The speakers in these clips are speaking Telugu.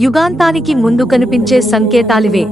యుగాంతానికి ముందు కనిపించే సంకేతాలివే.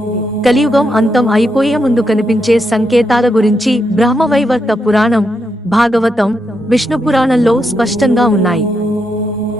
కలియుగం అంతం అయిపోయే ముందు కనిపించే సంకేతాల గురించి బ్రహ్మవైవర్త పురాణం భాగవతం విష్ణు పురాణంలో స్పష్టంగా ఉన్నాయి.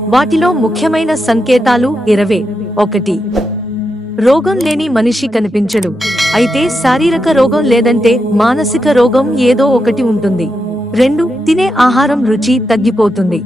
వాటిలో ముఖ్యమైన సంకేతాలు ఇరవే ఒకటి. రోగం లేని మనిషి కనిపించడు. అయితే శారీరక రోగం లేదంటే మానసిక రోగం ఏదో ఒకటి ఉంటుంది. రెండు తినే ఆహారం రుచి తగ్గిపోతుంది.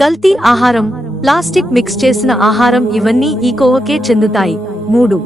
కల్తీ ఆహారం ప్లాస్టిక్ మిక్స్ చేసిన ఆహారం ఇవన్నీ ఈ కోవకే చెందుతాయి. మూడు.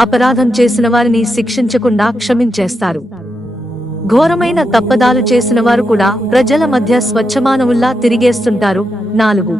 అపరాధం చేసిన వారిని శిక్షించకుండా క్షమించేస్తారు. ఘోరమైన తప్పదాలు చేసిన వారు కూడా ప్రజల మధ్య స్వచ్ఛమానవుల్లా తిరిగేస్తుంటారు. నాలుగు.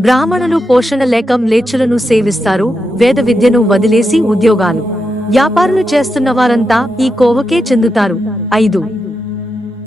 బ్రాహ్మణులు పోషణ లేక లేచులను సేవిస్తారు. వేద విద్యను వదిలేసి ఉద్యోగాలు. వ్యాపారులు చేస్తున్న వారంతా ఈ కోవకే చెందుతారు. ఐదు.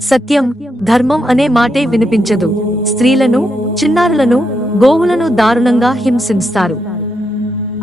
సత్యం ధర్మం అనే మాటే వినిపించదు. స్త్రీలను చిన్నారులను గోవులను దారుణంగా హింసిస్తారు.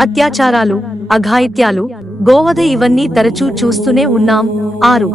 అత్యాచారాలు అఘాయిత్యాలు గోవధ ఇవన్నీ తరచూ చూస్తూనే ఉన్నాం. ఆరు.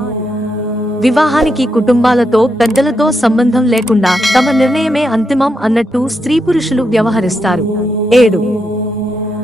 వివాహానికి కుటుంబాలతో పెద్దలతో సంబంధం లేకుండా తమ నిర్ణయమే అంతిమం అన్నట్టు స్త్రీ పురుషులు వ్యవహరిస్తారు. ఏడు.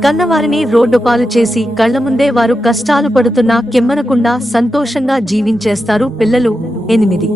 కన్నవారిని రోడ్డుపాలు చేసి కళ్ళ ముందే వారు కష్టాలు పడుతున్నా కెమ్మనకుండా సంతోషంగా జీవించేస్తారు పిల్లలు ఎనిమిది.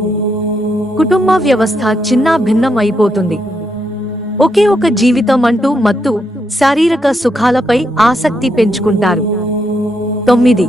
కుటుంబ వ్యవస్థ చిన్న భిన్నం అయిపోతుంది. ఒకే ఒక జీవితం అంటూ మత్తు శారీరక సుఖాలపై ఆసక్తి పెంచుకుంటారు. తొమ్మిది.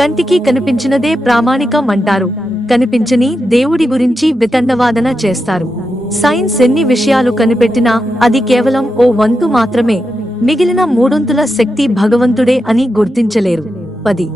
కంటికి కనిపించినదే ప్రామాణికం అంటారు. కనిపించని దేవుడి గురించి వితండవాదన చేస్తారు. సైన్స్ ఎన్ని విషయాలు కనిపెట్టినా అది కేవలం ఓ వంతు మాత్రమే. మిగిలిన మూడొంతుల శక్తి భగవంతుడే అని గుర్తించలేరు. పది.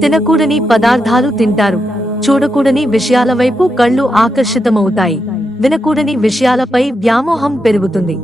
తినకూడని పదార్థాలు తింటారు. చూడకూడని విషయాల వైపు కళ్ళు ఆకర్షితమవుతాయి. వినకూడని విషయాలపై వ్యామోహం పెరుగుతుంది.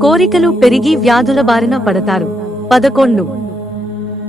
కోరికలు పెరిగి వ్యాధుల బారిన పడతారు. పదకొండు.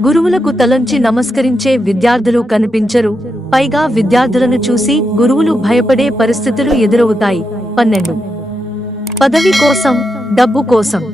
గురువులకు తలంచి నమస్కరించే విద్యార్థులు కనిపించరు. పైగా విద్యార్థులను చూసి గురువులు భయపడే పరిస్థితులు ఎదురవుతాయి. పన్నెండు. పదవి కోసం డబ్బు కోసం.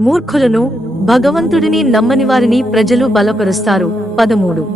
మూర్ఖులను భగవంతుడిని నమ్మని వారిని ప్రజలు బలపరుస్తారు. పదమూడు.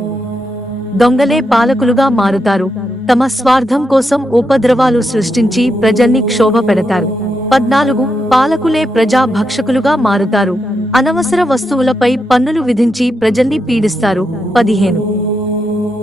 దొంగలే పాలకులుగా మారుతారు. తమ స్వార్థం కోసం ఉపద్రవాలు సృష్టించి ప్రజల్ని క్షోభ పెడతారు పద్నాలుగు పాలకులే ప్రజా భక్షకులుగా మారుతారు. అనవసర వస్తువులపై పన్నులు విధించి ప్రజల్ని పీడిస్తారు. పదిహేను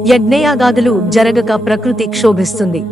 యజ్ఞయాగాదులు జరగక ప్రకృతి క్షోభిస్తుంది.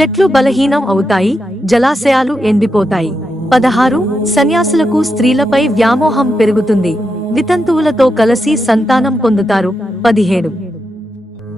చెట్లు బలహీనం అవుతాయి జలాశయాలు ఎండిపోతాయి. పదహారు సన్యాసులకు స్త్రీలపై వ్యామోహం పెరుగుతుంది. వితంతువులతో కలిసి సంతానం పొందుతారు. పదిహేడు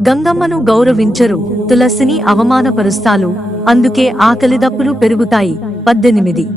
గంగమ్మను గౌరవించరు. తులసిని అవమానపరుస్తాలు. అందుకే ఆకలిదప్పులు పెరుగుతాయి. పద్దెనిమిది.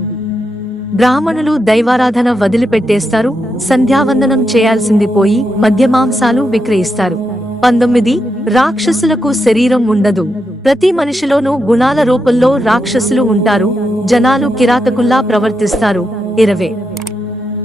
బ్రాహ్మణులు దైవారాధన వదిలిపెట్టేస్తారు. సంధ్యావందనం చేయాల్సింది పోయి మద్యమాంసాలు విక్రయిస్తారు. పంతొమ్మిది. రాక్షసులకు శరీరం ఉండదు. ప్రతి మనిషిలోనూ గుణాల రూపంలో రాక్షసులు ఉంటారు. జనాలు కిరాతకుల్లా ప్రవర్తిస్తారు. ఇరవై.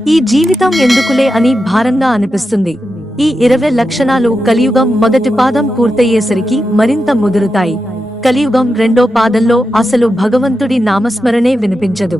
ఈ జీవితం ఎందుకులే అని భారంగా అనిపిస్తుంది. ఈ ఇరవై లక్షణాలు కలియుగం మొదటి పాదం పూర్తయ్యేసరికి మరింత ముదురుతాయి. కలియుగం రెండో పాదంలో అసలు భగవంతుడి నామస్మరణే వినిపించదు.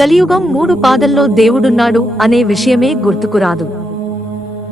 కలియుగం మూడు పాదంలో దేవుడున్నాడు అనే విషయమే గుర్తుకురాదు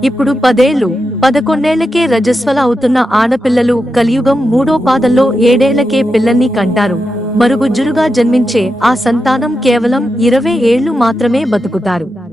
ఇప్పుడు పదేళ్ళు పదకొండేళ్ళకే రజస్వల అవుతున్న ఆడపిల్లలు కలియుగం మూడో పాదంలో ఏడేళ్ళకే పిల్లల్ని కంటారు. మరుగుజ్జురుగా జన్మించే ఆ సంతానం కేవలం ఇరవై ఏళ్ళు మాత్రమే బతుకుతారు.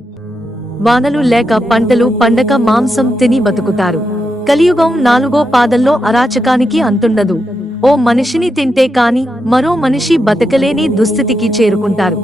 వానలు లేక పంటలు పండక మాంసం తిని బతుకుతారు. కలియుగం నాలుగో పాదంలో అరాచకానికి అంతుండదు. ఓ మనిషిని తింటే కాని మరో మనిషి బతకలేని దుస్థితికి చేరుకుంటారు.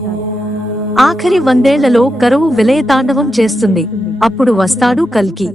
ఆఖరి వందేళ్ళలో కరువు విలయతాండవం చేస్తుంది. అప్పుడు వస్తాడు కల్కి.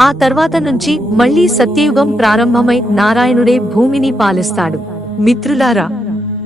ఆ తర్వాత నుంచి మళ్ళీ సత్యయుగం ప్రారంభమై నారాయణుడే భూమిని పాలిస్తాడు. మిత్రులారా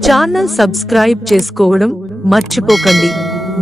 ఛానల్ సబ్స్క్రైబ్ చేసుకోవడం మర్చిపోకండి.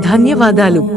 ధన్యవాదాలు.